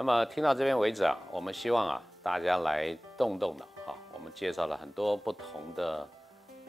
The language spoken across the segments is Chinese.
那么听到这边为止啊，我们希望啊大家来动动脑哈。我们介绍了很多不同的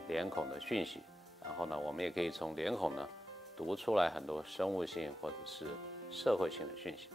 脸孔的讯息，然后呢，我们也可以从脸孔呢读出来很多生物性或者是社会性的讯息。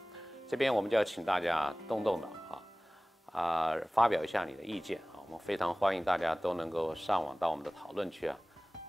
这边我们就要请大家动动脑哈，啊，发表一下你的意见啊。我们非常欢迎大家都能够上网到我们的讨论区啊，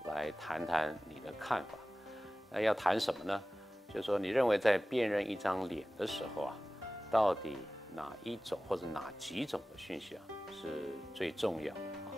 来谈谈你的看法。那要谈什么呢？就是说你认为在辨认一张脸的时候啊。到底哪一种或者哪几种的讯息啊是最重要的啊？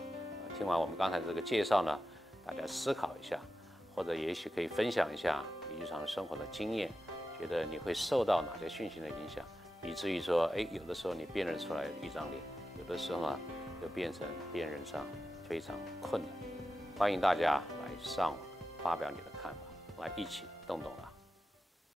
听完我们刚才这个介绍呢，大家思考一下，或者也许可以分享一下你日常生活的经验，觉得你会受到哪些讯息的影响，以至于说，哎，有的时候你辨认出来一张脸，有的时候呢，就变成辨认上非常困难。欢迎大家来上网发表你的看法，来一起动动啊！